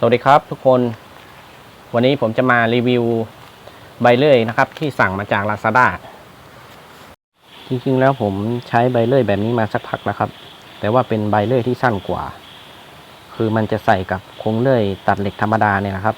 สวัสดีครับทุกคนวันนี้ผมจะมารีวิวใบเลื่อยนะครับ ที่สั่งมาจาก Lazada จริงๆแล้วผมใช้ใบเลื่อยแบบนี้มาสักพักนะครับ แต่ว่าเป็นใบเลื่อยที่สั้นกว่า คือมันจะใส่กับโครงเลื่อยตัดเหล็กธรรมดาเนี่ยนะครับ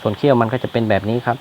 ส่วนเขี้ยวมันก็จะเป็นแบบนี้ครับ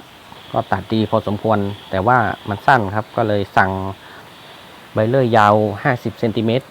ก็ตัดดีพอสมควร แต่ว่ามันสั้นครับก็เลยสั่งใบเลื่อยยาว 50เซนติเมตร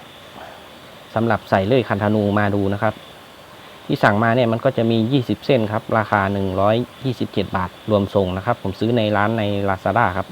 สำหรับใส่เลื่อยคันธนูมาดูนะครับ ที่สั่งมาเนี่ยมันก็จะมี 20 เส้นครับ ราคา 127 บาท รวมส่งนะครับ ผมซื้อในร้านใน Lazada ครับ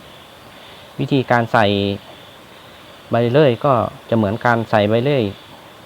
วิธีการใส่ใบเลื่อยก็จะเหมือนการใส่ใบเลื่อย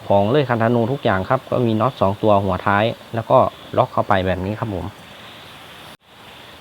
ของเลื่อยคันธนูทุกอย่างครับ ก็มีน็อต2ตัวหัวท้าย แล้วก็ล็อกเข้าไปแบบนี้ครับผม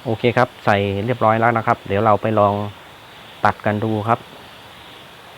โอเคครับ ใส่เรียบร้อยแล้วนะครับ เดี๋ยวเราไปลองตัดกันดูครับ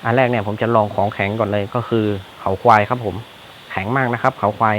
อันแรกเนี่ยผมจะลองของแข็งก่อนเลยก็คือเขาควายครับผม แข็งมากนะครับ เขาควาย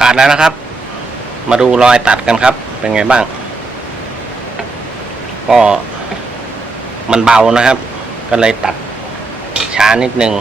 ขา ดแล้วนะครับ มาดูรอยตัดกันครับ เป็นไงบ้าง ก็มันเบานะครับ ก็เลยตัดช้านิดนึง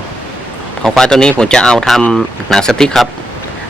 ของควายตัวนี้ผมจะเอาทำหนังสติ๊กครับ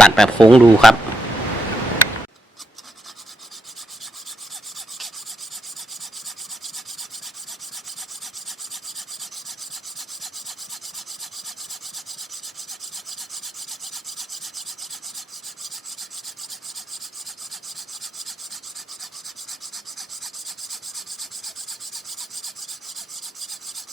ตัดแบบโค้งดูครับ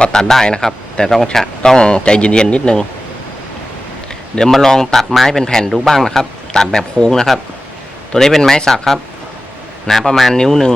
ก็ตัดได้นะครับ แต่ต้องชะต้องใจเย็นๆนิดนึง เดี๋ยวมาลองตัดไม้เป็นแผ่นดูบ้างนะครับ ตัดแบบโค้งนะครับ ตัวนี้เป็นไม้สักครับ หนาประมาณนิ้วหนึ่ง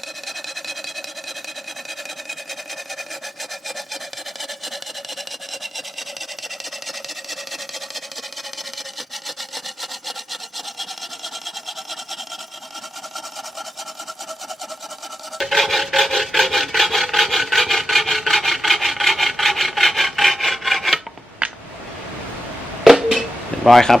รียบร้อยครับ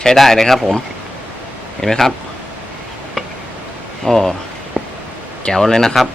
ใช้ได้เลยครับผม เห็นไหมครับ โอ้แจ๋วเลยนะครับ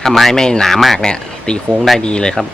ถ้าไม้ไม่หนามากเนี่ย ตีโค้งได้ดีเลยครับ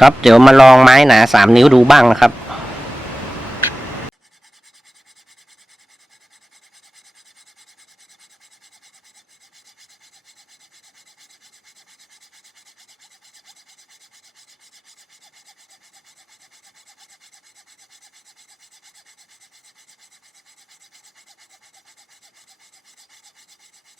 ครับเดี๋ยวมาลองไม้หนาสามนิ้วดูบ้างนะครับ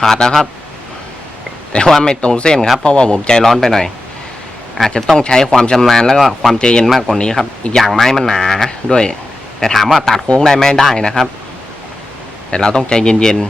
ขาดนะครับ แต่ว่าไม่ตรงเส้นครับ เพราะว่าผมใจร้อนไปหน่อย อาจจะต้องใช้ความชำนาญแล้วก็ความใจเย็นมากกว่านี้ครับ อีกอย่างไม้มันหนาด้วย แต่ถามว่าตัดโค้งได้ไหมได้นะครับ แต่เราต้องใจเย็นๆ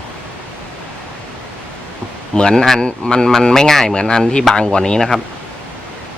เหมือนอันมันมันไม่ง่ายเหมือนอันที่บางกว่านี้นะครับ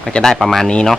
ก็จะได้ประมาณนี้เนาะ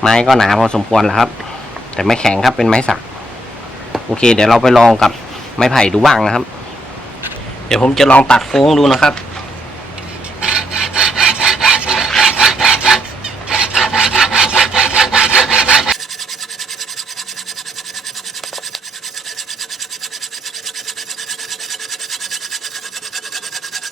ไม้ก็หนาพอสมควรแล้วครับ แต่ไม่แข็งครับเป็นไม้สัก โอเค เดี๋ยวเราไปลองกับไม้ไผ่ดูบ้างนะครับ ดี๋ยวผมจะลองตัดโค้งดูนะครับ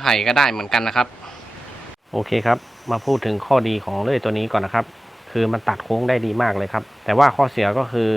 ไผ่ก็ได้เหมือนกันนะครับ โอเคครับมาพูดถึงข้อดีของเลื่อยตัวนี้ก่อนนะครับ คือมันตัดโค้งได้ดีมากเลยครับ แต่ว่าข้อเสียก็คือ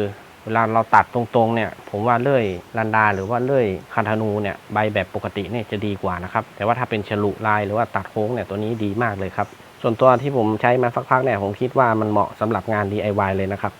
เวลาเราตัดตรงๆเนี่ย ผมว่าเลื่อยลันดา หรือว่าเลื่อยคาทานูเนี่ยใบแบบปกติเนี่ยจะดีกว่านะครับ แต่ว่าถ้าเป็นฉลุลายหรือว่าตัดโค้งเนี่ยตัวนี้ดีมากเลยครับ ส่วนตัวที่ผมใช้มาสักพักเนี่ยผมคิดว่ามันเหมาะสำหรับงาน DIY เลยนะครับ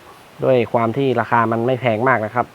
ด้วยความที่ราคามันไม่แพงมากนะครับ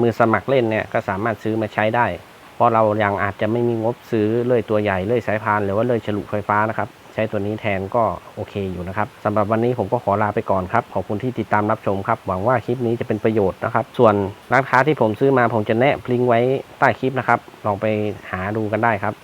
มือสมัครเล่นเนี่ยก็สามารถซื้อมาใช้ได้ เพราะเรายังอาจจะไม่มีงบซื้อเลื่อยตัวใหญ่เลื่อยสายพานหรือว่าเลื่อยฉลุไฟฟ้านะครับ ใช้ตัวนี้แทนก็โอเคอยู่นะครับสำหรับวันนี้ผมก็ขอลาไปก่อนครับ ขอบคุณที่ติดตามรับชมครับ หวังว่าคลิปนี้จะเป็นประโยชน์นะครับ ส่วนร้านค้าที่ผมซื้อมาผมจะแนบลิงก์ไว้ใต้คลิปนะครับ ลองไปหาดูกันได้ครับ